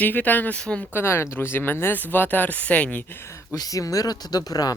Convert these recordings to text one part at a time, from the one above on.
Усі вітаю на своєму каналі, друзі. Мене звати Арсеній. Усім миру та добра.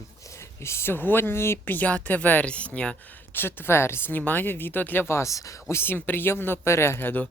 Сьогодні 5 вересня, четвер, знімаю відео для вас. Усім приємного перегляду.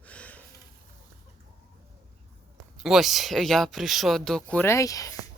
Ось я прийшов до курей.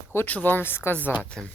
Хочу вам сказати.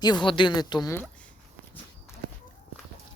Півгодини тому,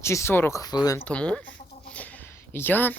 чи 40 хвилин тому, я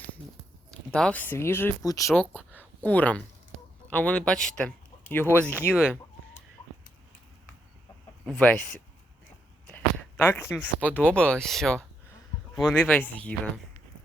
дав свіжий пучок курам. А вони, бачите, його з'їли весь. Так їм сподобалось, що вони весь з'їли.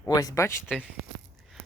Ось, бачите?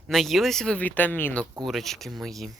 Наїлись ви вітамінок, курочки мої.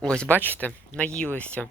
Ось, бачите, наїлися.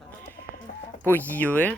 Поїли,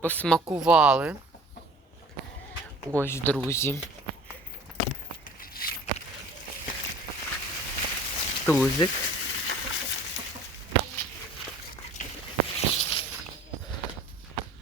посмакували. Ось, друзі. Тузик.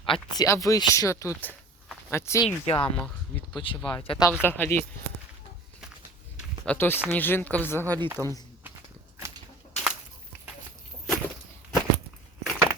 А ці, а ви що тут? А ці в ямах відпочивають. А там взагалі. А то сніжинка взагалі там.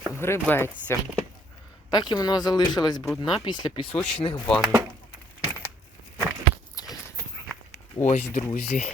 Грибеться. Так і вона залишилась брудна після пісочних ванн. Ось, друзі.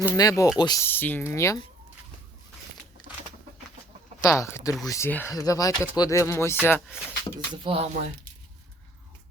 Ну, небо осіннє. Так, друзі, давайте подивимося з вами.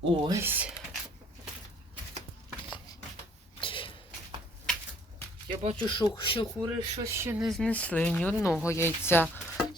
Ось. Я бачу, що, що кури щось ще не знесли, ні одного яйця.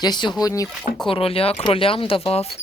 Я сьогодні короля, кролям давав,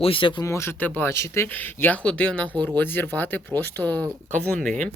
ось як ви можете бачити, я ходив на город зірвати просто кавуни,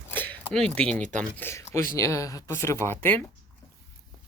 ну і дині там е, позривати.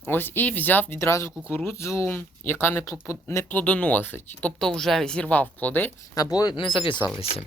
Ось і взяв відразу кукурудзу, яка не, не плодоносить. Тобто вже зірвав плоди або не зав'язалися.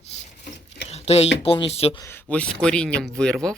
То я її повністю ось корінням вирвав.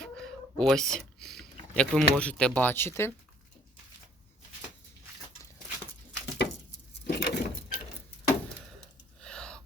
Ось, як ви можете бачити.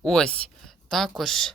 Ось також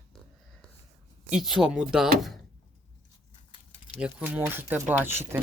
і цьому дав, як ви можете бачити.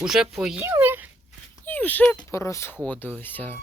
Уже поїли і вже порозходилися.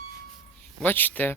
Бачите,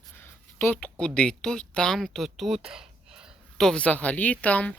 то куди, то там, то тут, то взагалі там.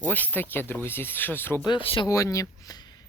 Ось таке, друзі, що зробив сьогодні.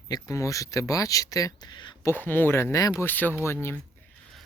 Як ви можете бачити, похмуре небо сьогодні.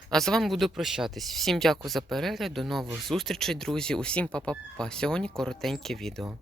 А з вами буду прощатись. Всім дякую за перегляд, до нових зустрічей, друзі. Усім па-па-па. Сьогодні коротеньке відео.